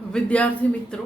વિદ્યાર્થી મિત્રો,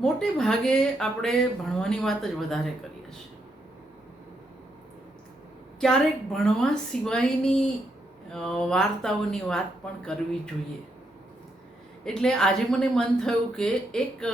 મોટે ભાગે આપણે ભણવાની વાત જ વધારે કરીએ છીએ. ક્યારેક ભણવા સિવાયની વાર્તાઓની વાત પણ કરવી જોઈએ. એટલે આજે મને મન થયું કે એક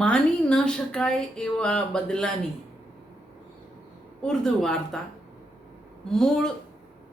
માની ન શકાય એવા બદલાની ઉર્દુ વાર્તા, મૂળ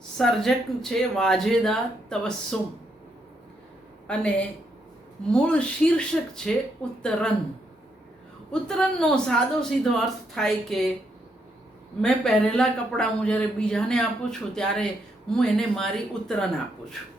સર્જક છે વાજેદા તવસ્સુમ. અને મૂળ શીર્ષક છે ઉત્તરન. ઉત્તરનનો સાદો સીધો અર્થ થાય કે, મેં પહેરેલા કપડાં હું જ્યારે બીજાને આપું છું, ત્યારે હું એને મારી ઉત્તરન આપું છું.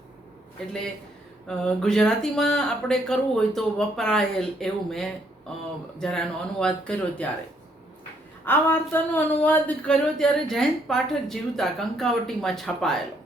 એટલે ગુજરાતીમાં આપણે કરવું હોય તો વપરાયેલ એવું મેં જ્યારે આનો અનુવાદ કર્યો ત્યારે. આ વાર્તાનો અનુવાદ કર્યો ત્યારે જયંત પાઠક જીવતા કંકાવટીમાં છપાયેલો.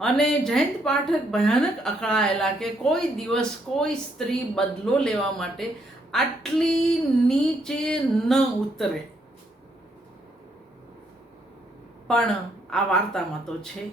અને જયંત પાઠક ભયાનક અકળાયેલા કે કોઈ દિવસ કોઈ સ્ત્રી બદલો લેવા માટે આટલી નીચે ન ઉતરે. પણ આ વાર્તામાં તો છે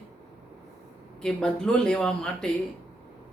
કે બદલો લેવા માટે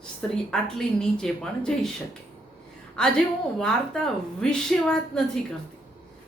સ્ત્રી આટલી નીચે પણ જઈ શકે. આજે હું વાર્તા વિશે વાત નથી કરતી.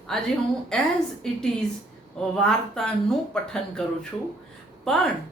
આજે હું એઝ ઇટ ઇઝ વાર્તાનું પઠન કરું છું. પણ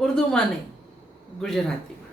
ઉર્દુમાં નહીં, ગુજરાતીમાં.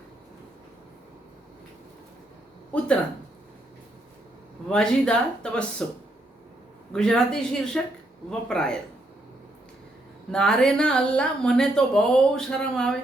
ઉત્તરાયણ. વાજીદા તબસ્સો. ગુજરાતી શીર્ષક, વપરાયેલ. નારેના અલ્લાહ મને તો બહુ શરમ આવે.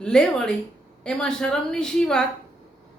લે વળી, એમાં શરમની શી વાત?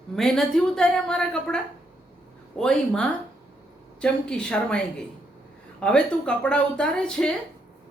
મેં નથી ઉતાર્યા મારા કપડાં? ઓયમાં, ચમકી શરમાઈ ગઈ. હવે તું કપડાં ઉતારે છે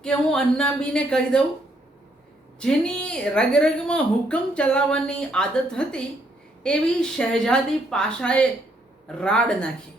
કે હું અન્નાબીને કહી દઉં? જેની રગરગમાં હુકમ ચલાવવાની આદત હતી, એવી શહેજાદી પાશાએ રાડ નાખી.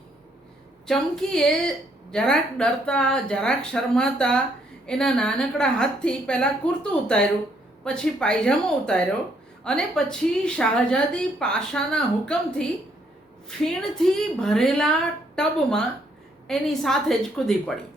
ચમકીએ જરાક ડરતા, જરાક શરમાતા એના નાનકડા હાથથી પહેલાં કુર્તું ઉતાર્યું, પછી પાયજામો ઉતાર્યો અને પછી શાહજાદી પાશાના હુકમથી ફીણથી ભરેલા ટબમાં એની સાથે જ કૂદી પડી.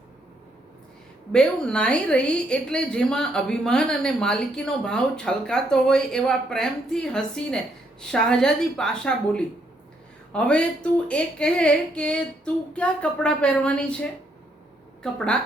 બેવ નાઈ રહી એટલે જેમાં અભિમાન અને માલિકીનો ભાવ છલકાતો હોય એવા પ્રેમથી હસીને શાહજાદી પાશા બોલી, હવે તું એ કહે કે તું ક્યાં કપડાં પહેરવાની છે? કપડાં?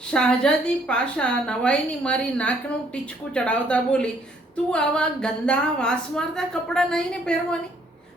શાહજાદી પાશા નવાઈની મારી નાકનું ટીચકું ચડાવતા બોલી, તું આવા ગંદા વાસ મારતા કપડાં નાહીને પહેરવાની?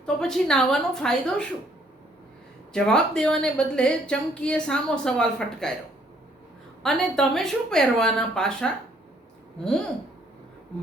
તો પછી નાવાનો ફાયદો શું? જવાબ દેવાને બદલે ચમકીએ સામો સવાલ ફટકાર્યો અને તમે શું પહેરવાના પાશા હું?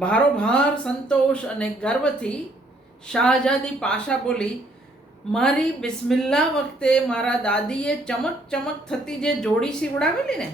ભારોભાર સંતોષ અને ગર્વથી શાહજાદી પાશા બોલી, મારી બિસ્મિલ્લા વખતે મારા દાદીએ ચમક ચમક થતી જે જોડી સીવડાવેલી ને,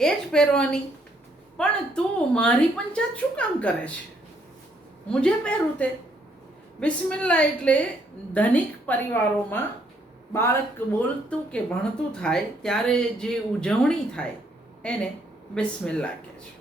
એ જ પહેરવાની. પણ તું મારી પંચાયત શું કામ કરે છે? હું જે પહેરું તે. બિસ્મિલ્લા એટલે ધનિક પરિવારોમાં બાળક બોલતું કે ભણતું થાય, ત્યારે જે ઉજવણી થાય એને બિસ્મિલ્લા કહે છે.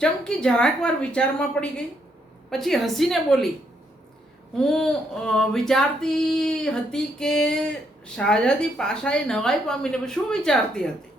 ચમકી જરાક વાર વિચારમાં પડી ગઈ, પછી હસીને બોલી, હું વિચારતી હતી કે શાહજાદી પાશાએ નવાઈ પામીને શું વિચારતી હતી?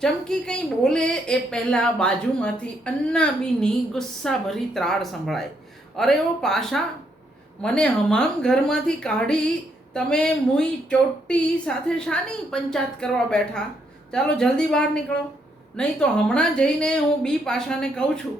ચમકી કંઈ બોલે એ પહેલાં બાજુમાંથી અન્નાબીની ગુસ્સાભરી ત્રાડ સંભળાય. અરે ઓ પાશા, મને હમામ ઘરમાંથી કાઢી તમે મુઈ ચોટ્ટી સાથે શાની પંચાયત કરવા બેઠા? ચાલો જલ્દી બહાર નીકળો. નહીં તો હમણાં જઈને હું બી પાશાને કહું છું.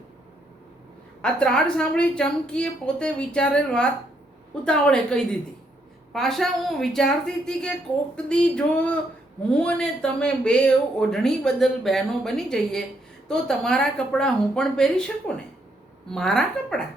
આ ત્રાડ સાંભળી ચમકીએ પોતે વિચારેલ વાત ઉતાવળે કહી દીધી. પાશા હું વિચારતી હતી કે કોકદી જો હું અને તમે બે ઓઢણી બદલ બહેનો બની જઈએ, તો તમારા કપડાં હું પણ પહેરી શકું ને? મારા કપડાં?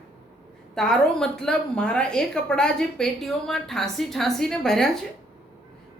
તારો મતલબ મારા એ કપડાં જે પેટીઓમાં ઠાંસી ઠાંસીને ભર્યા છે?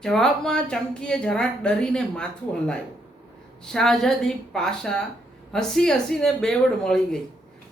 જવાબમાં ચમકીએ જરાક ડરીને માથું હલાવ્યું. શાહજાદી પાશા હસી હસીને બેવડ મળી ગઈ.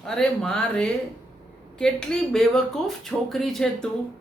અરે મારે, કેટલી બેવકૂફ છોકરી છે તું.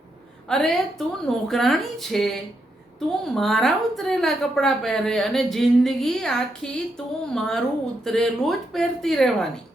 અરે તું નોકરાણી છે. તું મારા ઉતરેલા કપડાં પહેરે અને જિંદગી આખી તું મારું ઉતરેલું જ પહેરતી રહેવાની.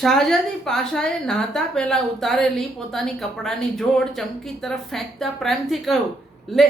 શાહજાદી પાશાએ નાતા પહેલાં ઉતારેલી પોતાની કપડાની જોડ ચમકી તરફ ફેંકતા પ્રેમથી કહ્યું, લે,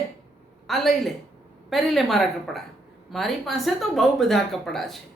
આ લઈ લે, પહેરી લે મારા કપડાં. મારી પાસે તો બહુ બધા કપડાં છે.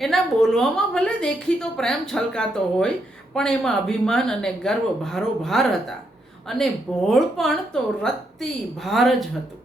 એના બોલવામાં ભલે દેખીતો પ્રેમ છલકાતો હોય, પણ એમાં અભિમાન અને ગર્વ ભારોભાર હતા અને ભોળ પણ તો રત્તી ભાર જ હતું.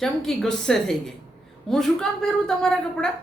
ચમકી ગુસ્સે થઈ ગઈ. હું શું કામ પહેરું તમારા કપડાં?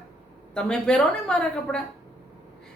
તમે પહેરો ને મારા કપડાં?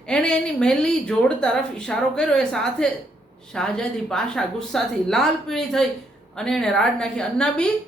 એણે એની મેલી જોડ તરફ ઈશારો કર્યો. એ સાથે શાહજાદી પાશા ગુસ્સાથી લાલ પીળી થઈ અને એણે રાડ નાખી. અન્નાબી,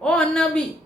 ઓ અન્નાબી,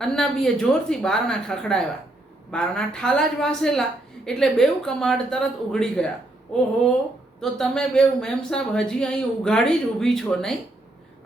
અન્નાબીએ જોરથી બારણા ખખડાવ્યા. બારણા ઠાલા જ વાસેલા. એટલે બેઉ કમાડ તરત ઉઘડી ગયા. ઓહો, તો તમે બેઉ મેમ સાહેબ હજી અહીં ઉઘાડી જ ઊભી છો નહીં?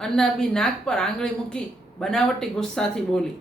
અન્નાબી નાક પર આંગળી મૂકી બનાવટી ગુસ્સાથી બોલી.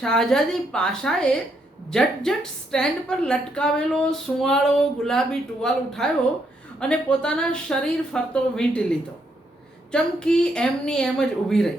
શાહજાદી પાશાએ જટ જટ સ્ટેન્ડ પર લટકાવેલો સુંવાળો ગુલાબી ટુવાલ ઉઠાવ્યો અને પોતાના શરીર ફરતો વીંટી લીધો. ચમકી એમની એમ જ ઊભી રહી.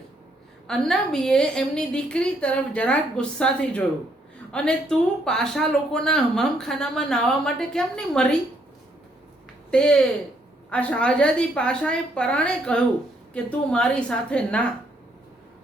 અન્નાબીએ એમની દીકરી તરફ જરાક ગુસ્સાથી જોયું. અને તું પાશા લોકોના હમામખાનામાં નાહવા માટે કેમ નહીં મરી? તે આ શાહજાદી પાશાએ પરાણે કહ્યું કે તું મારી સાથે ના.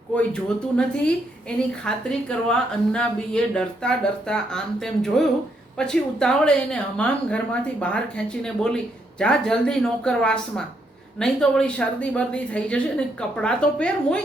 કોઈ જોતું નથી, એની ખાતરી કરવા અન્નાબીએ ડરતા ડરતા આમ તેમ જોયું. પછી ઉતાવળે એને હમામ ઘરમાંથી બહાર ખેંચીને બોલી, જા જલ્દી નોકરવાસમાં નહીં તો વળી શરદી બરદી થઈ જશે ને કપડાં તો પહેર મુઈ.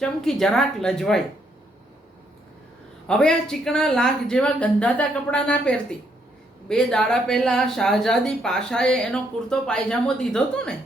ચમકી જરાક લજવાઈ. હવે આ ચીકણા લાખ જેવા ગંધાતા કપડાં ના પહેરતી. બે દાડા પહેલાં શાહજાદી પાશાએ એનો કુર્તો પાયજામો દીધો હતો ને?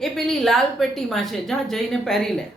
એ પેલી લાલ પેટીમાં છે. જ્યાં જઈને પહેરી લે.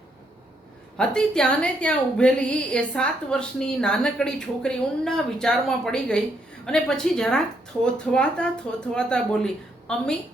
હતી ત્યાં ને ત્યાં ઊભેલી એ સાત વર્ષની નાનકડી છોકરી ઊંડા વિચારમાં પડી ગઈ અને પછી જરાક થોથવાતા થોથવાતા બોલી, અમ્મી,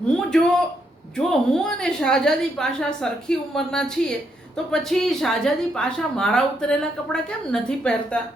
હું જો જો હું અને શાહજાદી પાશા સરખી ઉંમરના છીએ, તો પછી શાહજાદી પાશા મારા ઉતરેલા કપડાં કેમ નથી પહેરતા?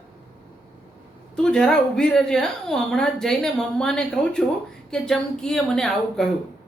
તું જરા ઊભી રહેજે, હા? હું હમણાં જ જઈને મમ્માને કહું છું કે ચમકીએ મને આવું કહ્યું.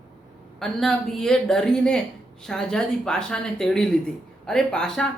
અન્નાબીએ ડરીને શાહજાદી પાશાને તેડી લીધી. અરે પાશા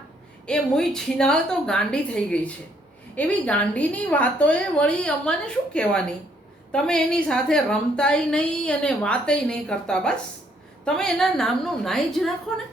એ મુઈ છીનાળ તો ગાંડી થઈ ગઈ છે. એવી ગાંડીની વાતોએ વળી અમ્માને શું કહેવાની? તમે એની સાથે રમતાય નહીં અને વાતય નહીં કરતા બસ? તમે એના નામનું નાઈ જ રાખો ને?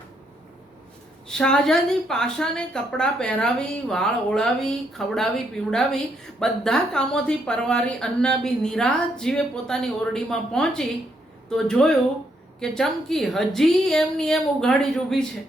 શાહજાદી પાશાને કપડાં પહેરાવી, વાળ ઓળાવી, ખવડાવી, પીવડાવી, બધા કામોથી પરવારી અન્નાબી નિરાત જીવે પોતાની ઓરડીમાં પહોંચી તો જોયું કે ચમકી હજી એમની એમ ઉઘાડી જ ઊભી છે.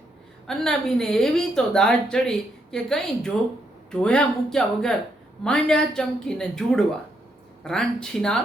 અન્નાબીને એવી તો દાજ ચડી કે કંઈ જો જોયા મૂક્યા વગર માંડ્યા ચમકીને જુડવા. રાન છીનાર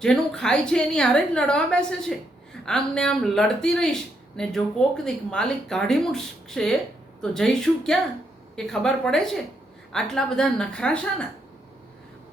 જેનું ખાય છે એની હારે જ લડવા બેસે છે. આમને આમ લડતી રહીશ ને જો કોક દીક માલિક કાઢી મૂકશે તો જઈશું ક્યાં? એ ખબર પડે છે? આટલા બધા નખરાશાના.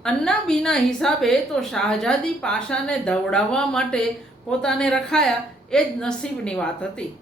અન્નાબીના હિસાબે તો શાહજાદી પાશાને દવડાવવા માટે પોતાને રખાયા એ જ નસીબની વાત હતી.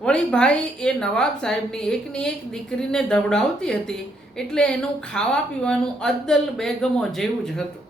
વળી ભાઈ એ નવાબ સાહેબની એકની એક દીકરીને દવડાવતી હતી એટલે એનું ખાવા પીવાનું અદ્દલ બેગમો જેવું જ હતું.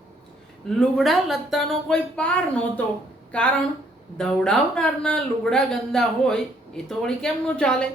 લુગડા લત્તાનો કોઈ પાર નહોતો, કારણ દવડાવનારના લુગડા ગંદા હોય એ તો વળી કેમનું ચાલે?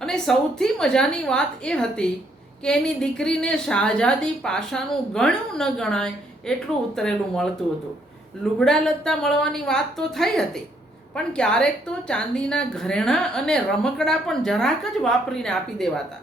અને સૌથી મજાની વાત એ હતી કે એની દીકરીને શાહજાદી પાશાનું ગણ્યું ન ગણાય એટલું ઉતરેલું મળતું હતું. લુગડા લત્તા મળવાની વાત તો થઈ હતી. પણ ક્યારેક તો ચાંદીના ઘરેણાં અને રમકડા પણ જરાક જ વાપરીને આપી દેવાતા.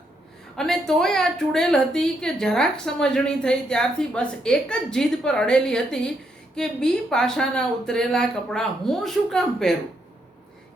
અને તોય આ ચૂડેલ હતી કે જરાક સમજણી થઈ ત્યારથી બસ એક જ જીદ પર અડેલી હતી કે બી પાશાના ઉતરેલા કપડાં હું શું કામ પહેરું?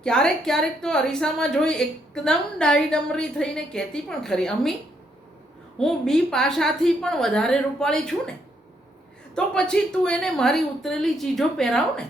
ક્યારેક ક્યારેક તો અરીસામાં જોઈ એકદમ ડાયડમરી થઈને કહેતી પણ ખરી, અમ્મી, હું બી પાશાથી પણ વધારે રૂપાળી છું ને? તો પછી તું એને મારી ઉતરેલી ચીજો પહેરાવ ને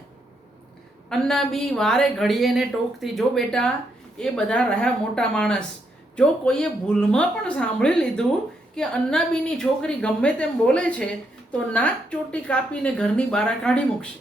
અન્ના બી વારે ઘડીએ ને ટોકતી, જો બેટા, એ બધા રહ્યા મોટા માણસ. જો કોઈએ ભૂલમાં પણ સાંભળી લીધું કે અન્નાબીની છોકરી ગમે તેમ બોલે છે, તો નાક ચોટી કાપીને ઘરની બહાર કાઢી મૂકશે.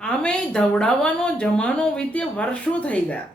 આમે ધવડાવવાનો જમાનો વીતે વર્ષો થઈ ગયા.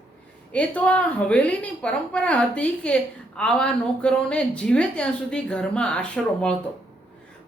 એ તો આ હવેલીની પરંપરા હતી કે આવા નોકરોને જીવે ત્યાં સુધી ઘરમાં આશરો મળતો.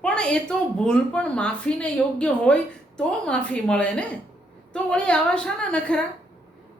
પણ એ તો ભૂલ પણ માફીને યોગ્ય હોય તો માફી મળે ને? તો વળી આવા શાના નખરા?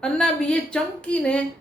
અન્નાબીએ ચમકીને,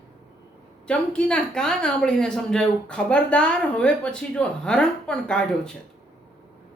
ચમકીના કાન આંબળીને સમજાયું, ખબરદાર, હવે પછી જો હરખ પણ કાઢ્યો છે.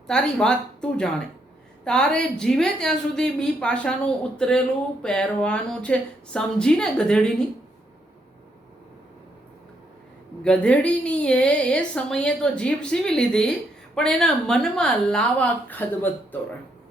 તારી વાત તું જાણે. તારે જીવે ત્યાં સુધી બી પાશાનું ઉતરેલું પહેરવાનું છે. સમજીને ગધેડીની? ગધેડીની એ એ સમયે તો જીભ સીવી લીધી, પણ એના મનમાં લાવા ખદબદતો રહ્યો.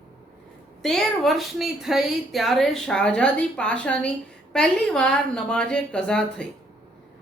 તેર વર્ષની થઈ ત્યારે શાહજાદી પાશાની પહેલી વાર નમાજે કઝા થઈ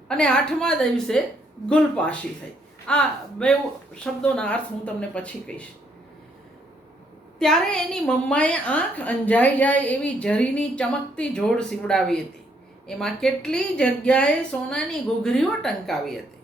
અને આઠમા દિવસે ગુલપાશી થઈ. આ બે શબ્દોના અર્થ હું તમને પછી કહીશ. ત્યારે એની મમ્માએ આંખ અંજાઈ જાય એવી જરીની ચમકતી જોડ સીવડાવી હતી. એમાં કેટલી જગ્યાએ સોનાની ઘૂઘરીઓ ટંકાવી હતી.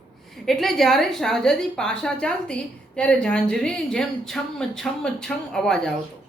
એટલે જ્યારે શાહજાદી પાશા ચાલતી, ત્યારે ઝાંઝરીની જેમ છમ છમ છમ અવાજ આવતો.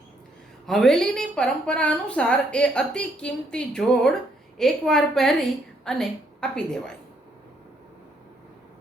હવેલીની પરંપરા અનુસાર એ અતિ કિંમતી જોડ એકવાર પહેરી અને આપી દેવાય.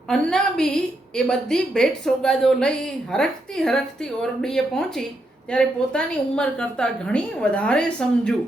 અન્ના બી એ બધી ભેટ સોગાદો લઈ હરખતી હરખતી ઓરડીએ પહોંચી ત્યારે પોતાની ઉંમર કરતાં ઘણી વધારે સમજુ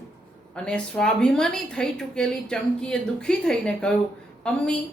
અને સ્વાભિમાની થઈ ચૂકેલી ચમકીએ દુઃખી થઈને કહ્યું, અમ્મી,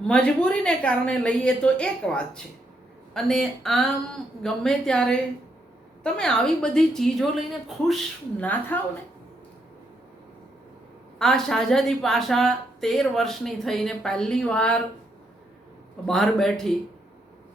મજબૂરીને કારણે લઈએ તો એક વાત છે. અને આમ ગમે ત્યારે તમે આવી બધી ચીજો લઈને ખુશ ના થાઓ ને? આ શાહજાદી પાશા તેર વર્ષની થઈને પહેલી વાર બહાર બેઠી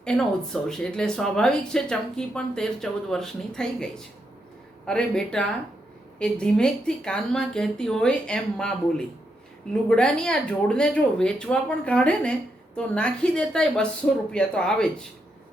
એનો ઉત્સવ છે. એટલે સ્વાભાવિક છે, ચમકી પણ તેર ચૌદ વર્ષની થઈ ગઈ છે. અરે બેટા, એ ધીમેકથી કાનમાં કહેતી હોય એમ માં બોલી, લુગડાની આ જોડને જો વેચવા પણ કાઢે ને, તો નાખી દેતાય બસો રૂપિયા તો આવે જ.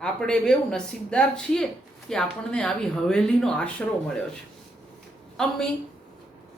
આપણે બેઉ નસીબદાર છીએ કે આપણને આવી હવેલીનો આશરો મળ્યો છે. અમ્મી,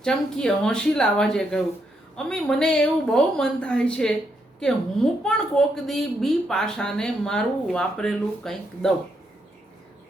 ચમકી હોંશીલા અવાજે કહ્યું. અમ્મી, મને એવું બહુ મન થાય છે કે હું પણ કોક દી બી પાશાને મારું વાપરેલું કંઈક દઉં.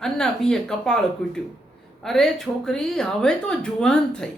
અન્ના બીએ કપાળ કૂટ્યું અરે છોકરી, હવે તો જુવાન થઈ.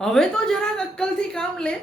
હવે તો જરાક અક્કલથી કામ લે.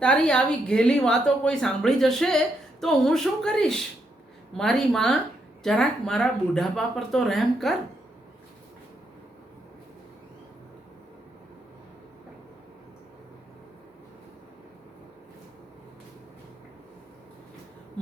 તારી આવી ઘેલી વાતો કોઈ સાંભળી જશે તો હું શું કરીશ? મારી માં જરાક મારા બુઢાપા પર તો રહેમ કર.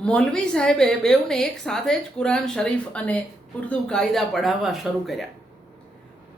મૌલવી સાહેબે બેઉને એક સાથે જ કુરાન શરીફ અને ઉર્દુ કાયદા પઢાવવા શરૂ કર્યા.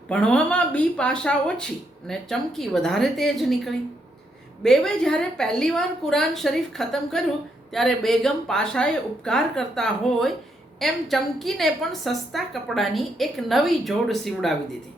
ભણવામાં બી પાશા ઓછી ને ચમકી વધારે તેજ નીકળી. બેવે જ્યારે પહેલી વાર કુરાન શરીફ ખતમ કર્યું, ત્યારે બેગમ પાશાએ ઉપકાર કરતા હોય એમ ચમકીને પણ સસ્તા કપડાની એક નવી જોડ સીવડાવી દીધી.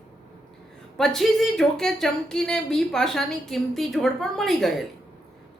પછીથી જોકે ચમકીને બી પાશાની કિંમતી જોડ પણ મળી ગયેલી.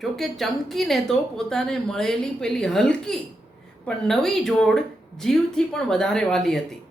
જોકે ચમકીને તો પોતાને મળેલી પેલી હલકી, પણ નવી જોડ જીવથી પણ વધારે વાલી હતી.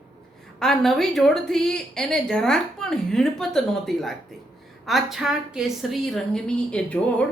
આ નવી જોડથી એને જરાક પણ હીણપત નહોતી લાગતી. આછા કેસરી રંગની એ જોડ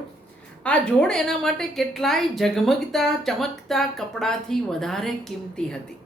આ જોડ એના માટે કેટલાય ઝગમગતા, ચમકતા કપડાથી વધારે કિંમતી હતી.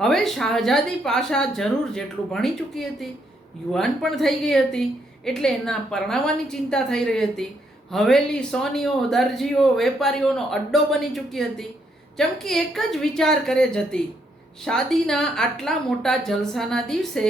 હવે શાહજાદી પાશા જરૂર જેટલું ભણી ચૂકી હતી, યુવાન પણ થઈ ગઈ હતી, એટલે એના પરણાવવાની ચિંતા થઈ રહી હતી. હવેલી સોનીઓ, દરજીઓ, વેપારીઓનો અડ્ડો બની ચૂકી હતી. ચમકી એક જ વિચાર કરે જ હતી શાદીના આટલા મોટા જલસાના દિવસે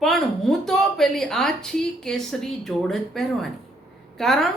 પણ હું તો પેલી આછી કેસરી જોડ જ પહેરવાની. કારણ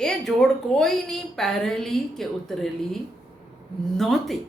એ જોડ કોઈની પહેરેલી કે ઉતરેલી નહોતી.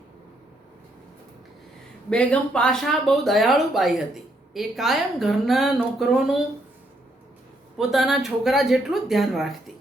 બેગમ પાશા બહુ દયાળુ બાઈ હતી. એ કાયમ ઘરના નોકરોનું પોતાના છોકરા જેટલું જ ધ્યાન રાખતી.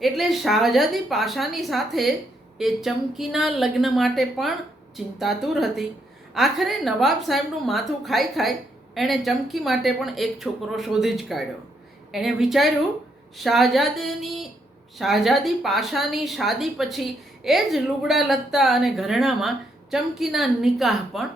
એટલે શાહજાદી પાશાની સાથે એ ચમકીના લગ્ન માટે પણ ચિંતાતુર હતી. આખરે નવાબ સાહેબનું માથું ખાઈ ખાઈ એણે ચમકી માટે પણ એક છોકરો શોધી જ કાઢ્યો. એણે વિચાર્યું શાહજાદીની શાહજાદી પાશાની શાદી પછી એ જ લુગડા લત્તા અને ઘરેણામાં ચમકીના નિકાહ પણ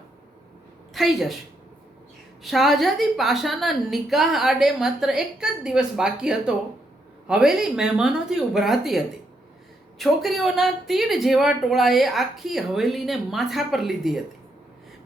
થઈ જશે. શાહજાદી પાશાના નિકાહ આડે માત્ર એક જ દિવસ બાકી હતો. હવેલી મહેમાનોથી ઉભરાતી હતી. છોકરીઓના તીડ જેવા ટોળાએ આખી હવેલીને માથા પર લીધી હતી.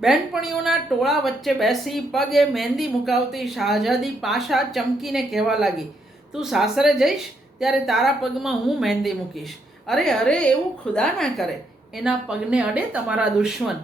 બહેનપણીઓના ટોળા વચ્ચે બેસી પગે મહેંદી મુકાવતી શાહજાદી પાશા ચમકીને કહેવા લાગી, તું સાસરે જઈશ? ત્યારે તારા પગમાં હું મહેંદી મૂકીશ. અરે અરે, એવું ખુદા ના કરે. એના પગને અડે તમારા દુશ્મન.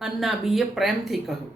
અન્ના બીએ પ્રેમથી કહ્યું.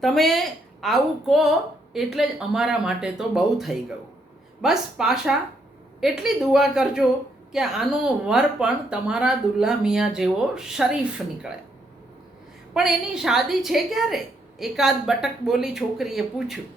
તમે આવું કહો એટલે જ અમારા માટે તો બહુ થઈ ગયું. બસ પાશા એટલી દુઆ કરજો કે આનો વર પણ તમારા દુલ્લા મિયા જેવો શરીફ નીકળે. પણ એની શાદી છે ક્યારે? એકાદ બટક બોલી છોકરીએ પૂછ્યું.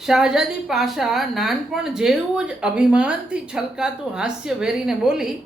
શાહજાદી પાશા નાનપણ જેવું જ અભિમાનથી છલકાતું હાસ્ય વેરીને બોલી,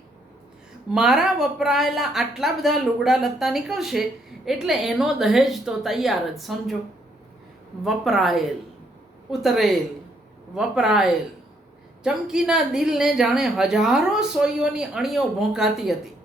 મારા વપરાયેલા આટલા બધા લુગડા લત્તા નીકળશે, એટલે એનો દહેજ તો તૈયાર જ, સમજો. વપરાયેલ, ઉતરેલ, વપરાયેલ. ચમકીના દિલને જાણે હજારો સોઈઓની અણીઓ ભોંકાતી હતી.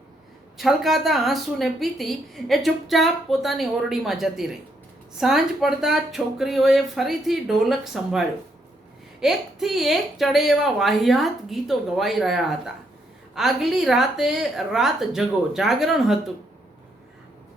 છલકાતા આંસુને પીતી એ ચૂપચાપ પોતાની ઓરડીમાં જતી રહી. સાંજ પડતા છોકરીઓએ ફરીથી ઢોલક સંભાળ્યો. એકથી એક ચડે એવા વાહિયાત ગીતો ગવાઈ રહ્યા હતા. આગલી રાતે રાત જગો જાગરણ હતું.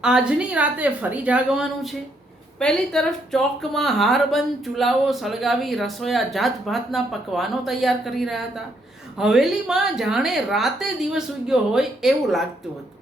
આજની રાતે ફરી જાગવાનું છે. પહેલી તરફ ચોકમાં હારબંધ ચૂલાઓ સળગાવી રસોયા જાત ભાતના પકવાનો તૈયાર કરી રહ્યા હતા. હવેલીમાં જાણે રાતે દિવસ ઉગ્યો હોય એવું લાગતું હતું.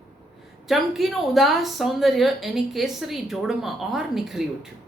ચમકીનું ઉદાસ સૌંદર્ય એની કેસરી જોડમાં ઓર નિખરી ઉઠ્યું.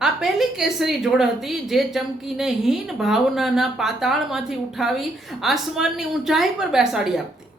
આ પહેલી કેસરી જોડ હતી જે ચમકીને હીન ભાવનાના પાતાળમાંથી ઉઠાવી આસમાનની ઊંચાઈ પર બેસાડી આપતી.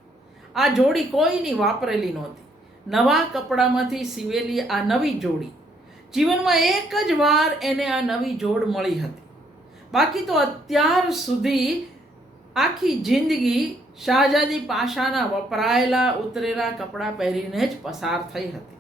આ જોડી કોઈની વાપરેલી નહોતી. નવા કપડામાંથી સીવેલી આ નવી જોડી. જીવનમાં એક જ વાર એને આ નવી જોડ મળી હતી. બાકી તો અત્યાર સુધી આખી જિંદગી શાહજાદી પાશાના વપરાયેલા ઉતરેલા કપડાં પહેરીને જ પસાર થઈ હતી.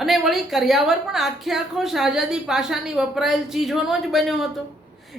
અને વળી કર્યાવર પણ આખે આખો શાહજાદી પાશાની વપરાયેલ ચીજોનો જ બન્યો હતો.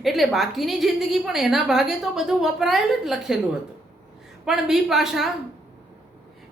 એટલે બાકીની જિંદગી પણ એના ભાગે તો બધું વપરાયેલ જ લખેલું હતું. પણ બી પાશા,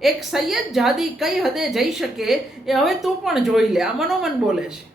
એક સૈયદ જાદી કઈ હદે જઈ શકે એ હવે તું પણ જોઈ લે, આ મનોમન બોલે છે.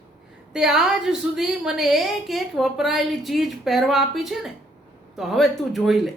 તે આજ સુધી મને એક એક વપરાયેલી ચીજ પહેરવા આપી છે ને? તો હવે તું જોઈ લે.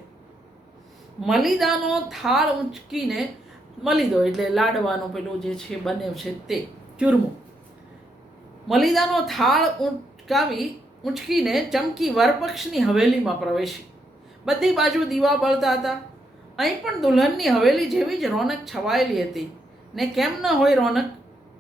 મલિદાનો થાળ ઊંચકીને, મલિદો એટલે લાડવાનું પેલું જે છે, બને છે તે, ચૂરમું. મલિદાનો થાળ ઊંચકાવી, ઊંચકીને ચમકી વરપક્ષની હવેલીમાં પ્રવેશી બધી બાજુ દીવા બળતા હતા. અહીં પણ દુલ્હનની હવેલી જેવી જ રોનક છવાયેલી હતી. ને કેમ ન હોય રોનક?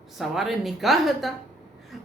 સવારે નિકાહ હતા.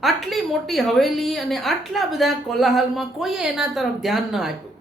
આટલી મોટી હવેલી અને આટલા બધા કોલાહલમાં કોઈએ એના તરફ ધ્યાન ન આપ્યું.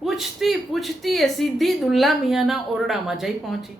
પૂછતી પૂછતી એ સીધી દુલ્લા મિયાના ઓરડામાં જઈ પહોંચી.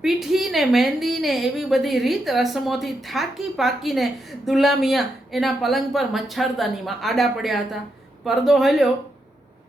પીઠીને, મહેંદીને એવી બધી રીત રસમોથી થાકી પાકીને દુલ્લા મિયા એના પલંગ પર મચ્છરદાનીમાં આડા પડ્યા હતા. પરદો હલ્યો.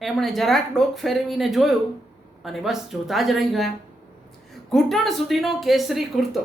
એમણે જરાક ડોક ફેરવીને જોયું અને બસ જોતા જ રહી ગયા. ઘૂંટણ સુધીનો કેસરી કુર્તો,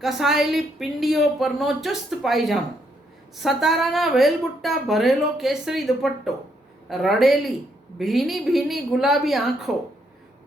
કસાયેલી પિંડીઓ પરનો ચુસ્ત પાયજામો, સતારાના વેલબુટ્ટા ભરેલો કેસરી દુપટ્ટો, રડેલી ભીની ભીની ગુલાબી આંખો.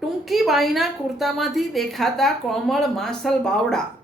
ટૂંકી બાઈના કુર્તામાંથી દેખાતા કોમળ માસલ બાવડા.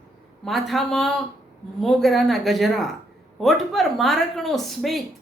માથામાં મોગરાના ગજરા હોઠ પર મારકણું સ્મિત.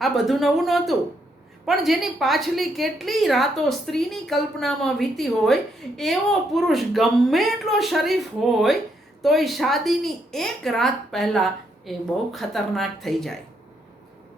આ બધું નવું નહોતું. પણ જેની પાછલી કેટલી રાતો સ્ત્રીની કલ્પનામાં વીતી હોય, એવો પુરુષ ગમે એટલો શરીફ હોય, તોય શાદીની એક રાત પહેલાં એ બહુ ખતરનાક થઈ જાય.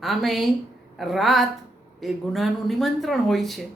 આમે રાત એ ગુનાનું નિમંત્રણ હોય છે.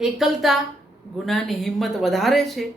એકલતા ગુનાની હિંમત વધારે છે.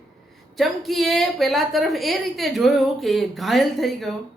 ચમકીએ પેલા તરફ એ રીતે જોયું કે એ ઘાયલ થઈ ગયો.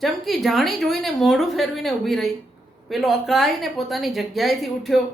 ચમકી જાણી જોઈને મોઢું ફેરવીને ઊભી રહી. પેલો અકળાઈને પોતાની જગ્યાએથી ઉઠ્યો.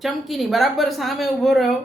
ચમકીની બરાબર સામે ઊભો રહ્યો.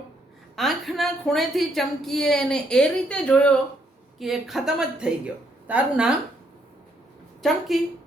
આંખના ખૂણેથી ચમકીએ એને એ રીતે જોયો કે એ ખતમ જ થઈ ગયો. તારું નામ? ચમકી.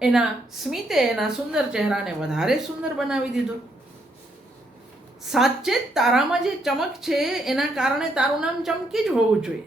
એના સ્મિતે, એના સુંદર ચહેરાને વધારે સુંદર બનાવી દીધો. સાચે તારામાં જે ચમક છે, એના કારણે તારું નામ ચમકી જ હોવું જોઈએ.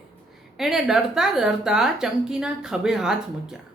એણે ડરતા ડરતા ચમકીના ખભે હાથ મૂક્યા.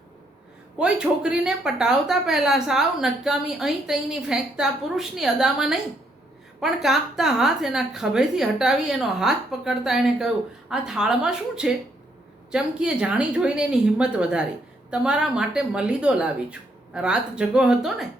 કોઈ છોકરીને પટાવતા પહેલાં સાવ નકામી અહીં તહીંની ફેંકતા પુરુષની અદામાં નહીં, પણ કાપતા હાથ એના ખભેથી હટાવી એનો હાથ પકડતા એણે કહ્યું, આ થાળમાં શું છે? ચમકીએ જાણી જોઈને એની હિંમત વધારી. તમારા માટે મલિદો લાવી છું. રાત જગો હતો ને,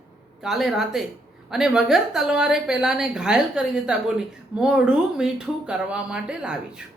કાલે રાતે. અને વગર તલવારે પહેલાંને ઘાયલ કરી દેતા બોલી મોઢું મીઠું કરવા માટે લાવી છું.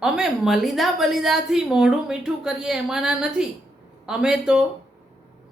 અમે મલિદા બલિદાથી મોઢું મીઠું કરીએ એમાંના નથી. અમે તો,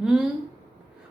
હમ,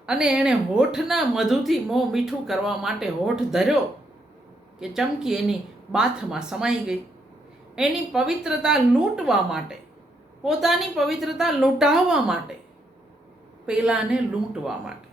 અને એણે હોઠના મધુથી મોં મીઠું કરવા માટે હોઠ ધર્યો કે ચમકી એની બાથમાં સમાઈ ગઈ. એની પવિત્રતા લૂંટવા માટે પોતાની પવિત્રતા લૂંટાવવા માટે પેલાને લૂંટવા માટે.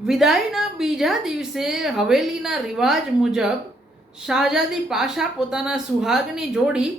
વિદાયના બીજા દિવસે હવેલીના રિવાજ મુજબ શાહજાદી પાશા પોતાના સુહાગની જોડી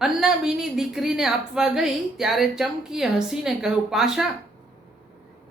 અન્નાબીની દીકરીને આપવા ગઈ, ત્યારે ચમકીએ હસીને કહ્યું, પાશા,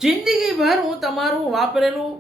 જિંદગીભર હું તમારું વાપરેલું,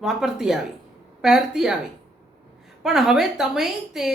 વાપરતી આવી, પહેરતી આવી. પણ હવે તમે તે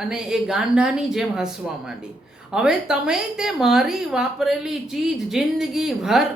અને એ ગાંડાની જેમ હસવા માંડી. હવે તમે તે મારી વાપરેલી ચીજ જિંદગી ભર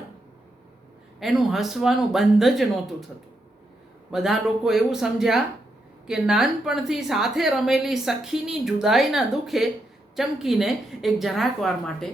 એનું હસવાનું બંધ જ નહોતું થતું. બધા લોકો એવું સમજ્યા કે નાનપણથી સાથે રમેલી સખીની જુદાઈના દુઃખે ચમકીને એક જરાક વાર માટે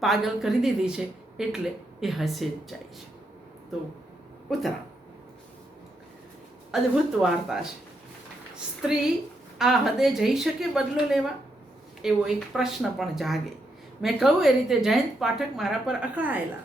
પાગલ કરી દીધી છે એટલે એ હસે જ જાય છે. તો ઉતરા અદ્ભુત વાર્તા છે. સ્ત્રી આ હદે જઈ શકે બદલો લેવા? એવો એક પ્રશ્ન પણ જાગે. મેં કહ્યું એ રીતે જયંત પાઠક મારા પર અકળાયેલા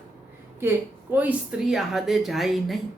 કે કોઈ સ્ત્રી આ હદે જાય નહીં.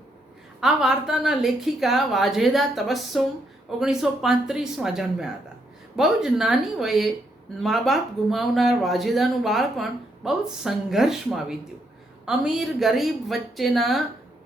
આ વાર્તાના લેખિકા વાજેદા તબસ્સુમ ઓગણીસો પાંત્રીસમાં જન્મ્યા હતા. બહુ જ નાની વયે મા બાપ ગુમાવનાર વાજેદાનું બાળપણ બહુ જ સંઘર્ષમાં વીત્યું. અમીર ગરીબ વચ્ચેના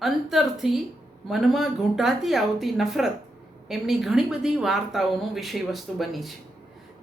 અંતરથી મનમાં ઘૂંટાતી આવતી નફરત એમની ઘણી બધી વાર્તાઓનું વિષય વસ્તુ બની છે.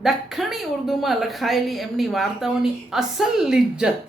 દખ્ખણી ઉર્દુમાં લખાયેલી એમની વાર્તાઓની અસલ લિજ્જત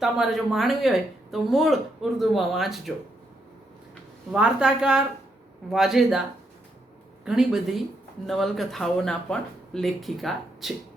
તમારે જો માણવી હોય તો મૂળ ઉર્દુમાં વાંચજો. વાર્તાકાર વાજેદા ઘણી બધી નવલકથાઓના પણ લેખિકા છે.